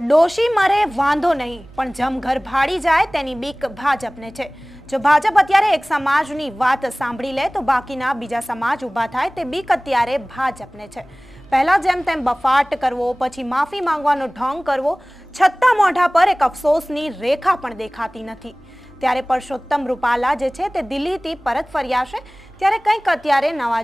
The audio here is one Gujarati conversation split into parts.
ડોશી મરે વાંધો નહીં, પણ જમ ઘર ભાડી જાય તેની બીક ભાજપને છે. જો ભાજપ અત્યારે એક સમાજની વાત સાંભળી લે, તો બાકીના બીજા સમાજ ઊભા થાય તે બીક અત્યારે ભાજપને છે. પહેલા જેમ તેમ બફાટ કરવો, પછી માફી માંગવાનો ઢોંગ કરવો, છતાં મોઢા પર એક અફસોસની રેખા પણ દેખાતી નથી. ત્યારે પરસોત્તમ રૂપાલા જે છે તે દિલ્હીથી પરત ફર્યા છે, ત્યારે કંઈક અત્યારે નવા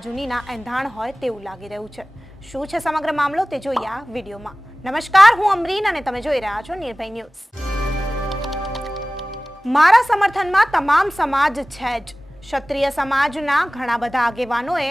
જૂનીના એંધાણ હોય તેવું લાગી રહ્યું છે. શું છે સમગ્ર મામલો તે જોઈએ આ વિડીયોમાં. નમસ્કાર, હું અમરીન અને તમે જોઈ રહ્યા છો નિર્ભય ન્યૂઝ. મારા સમર્થનમાં તમામ સમાજ છે જ. ક્ષત્રિય સમાજના ઘણા બધા આગેવાનોએ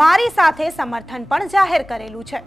મારી સાથે સમર્થન પણ જાહેર કરેલું છે.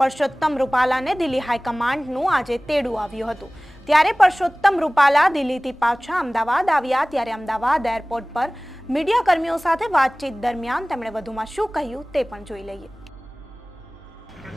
પરસોત્તમ રૂપાલાને દિલ્હી હાઈકમાન્ડનું આજે તેડું આવ્યું હતું. ત્યારે પરસોત્તમ રૂપાલા દિલ્હીથી પાછા અમદાવાદ આવ્યા, ત્યારે અમદાવાદ એરપોર્ટ પર મીડિયા કર્મીઓ સાથે વાતચીત દરમિયાન તેમણે વધુમાં શું કહ્યું તે પણ જોઈ લઈએ.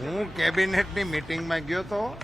હું કેબિનેટની મિટિંગમાં ગયો તો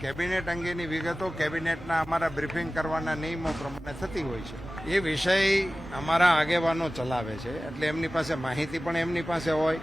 કેબિનેટ અંગેની વિગતો કેબિનેટના અમારા બ્રીફિંગ કરવાના નિયમો પ્રમાણે થતી હોય છે. એ વિષય અમારા આગેવાનો ચલાવે છે એટલે એમની પાસે માહિતી પણ એમની પાસે હોય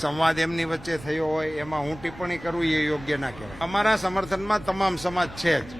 સંવાદ એમની વચ્ચે થયો હોય એમાં હું ટિપ્પણી કરું એ યોગ્ય ના કહેવાય. અમારા સમર્થનમાં તમામ સમાજ છે જ.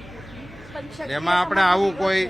એમાં આપણે આવું કોઈ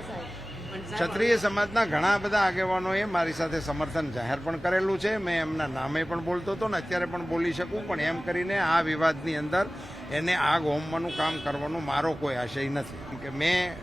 ક્ષત્રિય સમાજના ઘણા બધા આગેવાનોએ મારી સાથે સમર્થન જાહેર પણ કરેલું છે. મેં એમના નામે પણ બોલતો હતો ને અત્યારે પણ બોલી શકું, પણ એમ કરીને આ વિવાદની અંદર એને આગ હોમવાનું કામ કરવાનો મારો કોઈ આશય નથી. કે મેં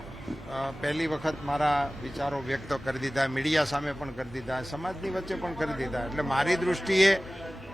પહેલી વખત મારા વિચારો વ્યક્ત કરી દીધા, મીડિયા સામે પણ કરી દીધા, સમાજની વચ્ચે પણ કરી દીધા. એટલે મારી દૃષ્ટિએ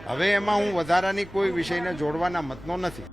હવે એમાં હું વધારાની કોઈ વિષયને જોડવાના મતનો નથી.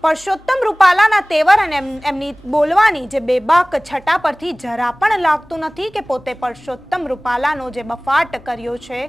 પરસોત્તમ રૂપાલાના તેવર અને એમ- એમની બોલવાની જે બેબાક છટા પરથી જરા પણ લાગતું નથી કે પોતે પરસોત્તમ રૂપાલાનો જે બફાટ કર્યો છે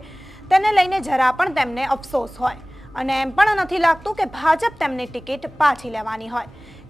તેને લઈને જરા પણ તેમને અફસોસ હોય. અને એમ પણ નથી લાગતું કે ભાજપ તેમની ટિકિટ પાછી લેવાની હોય.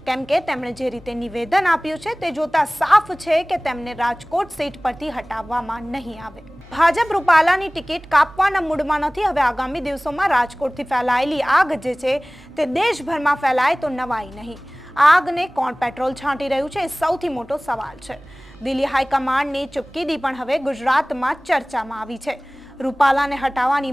કેમ કે તેમણે જે રીતે નિવેદન આપ્યું છે તે જોતા સાફ છે કે તેમને રાજકોટ સીટ પરથી હટાવવામાં નહીં આવે. ભાજપ રૂપાલાની ટિકિટ કાપવાના મૂડમાં નથી. હવે આગામી દિવસોમાં રાજકોટથી ફેલાયેલી આગ જે છે તે દેશભરમાં ફેલાય તો નવાઈ નહીં. આગને કોણ પેટ્રોલ છાંટી રહ્યું છે એ સૌથી મોટો સવાલ છે. દિલ્હી હાઈકમાન્ડની ચૂપકીદી પણ હવે ગુજરાતમાં ચર્ચામાં આવી છે. રૂપાલાને હટાવવાની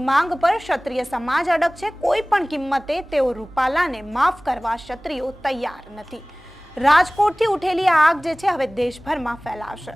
માંગ પર ક્ષત્રિય સમાજ અડગ છે. કોઈ પણ કિંમતે તેઓ રૂપાલાને માફ કરવા ક્ષત્રિયો તૈયાર નથી. રાજકોટથી ઉઠેલી આગ જે છે હવે દેશભરમાં ફેલાશે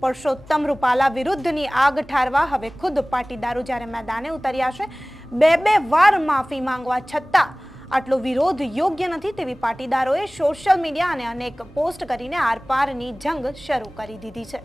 પરસોત્તમ રૂપાલા વિરુદ્ધની આગ ઠારવા હવે ખુદ પાટીદારો જ્યારે મેદાને ઉતર્યા છે, બે બે વાર માફી માંગવા છતાં આટલો વિરોધ યોગ્ય નથી તેવી પાટીદારોએ સોશિયલ મીડિયા અને અનેક પોસ્ટ કરીને આરપારની જંગ શરૂ કરી દીધી છે.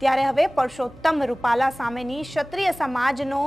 ત્યારે હવે પરસોત્તમ રૂપાલા સામેની ક્ષત્રિય સમાજનો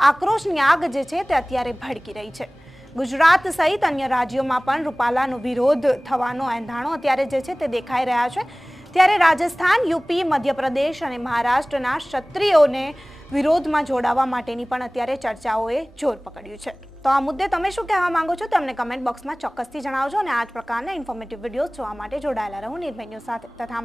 આક્રોશની આગ જે છે તે અત્યારે ભડકી રહી છે. ગુજરાત સહિત અન્ય રાજ્યોમાં પણ રૂપાલાનો વિરોધ થવાનો એંધાણો અત્યારે જે છે તે દેખાઈ રહ્યા છે. ત્યારે રાજસ્થાન, યુપી, મધ્યપ્રદેશ અને મહારાષ્ટ્રના ક્ષત્રિયોને વિરોધમાં જોડાવા માટેની પણ અત્યારે ચર્ચાઓએ જોર પકડ્યું છે. તો આ મુદ્દે તમે શું કહેવા માંગો છો તમને કમેન્ટ બોક્સમાં ચોક્કસથી જણાવજો અને આ જ પ્રકારના ઇન્ફોર્મેટિવ વીડિયો જોવા માટે જોડાયેલા રહો નિર્ભય ન્યૂઝ સાથે. તથા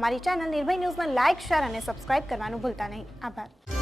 અમારી ચેનલ નિર્ભય ન્યૂઝને લાઇક શેર અને સબસ્ક્રાઇબ કરવાનું ભૂલતા નહીં. આભાર.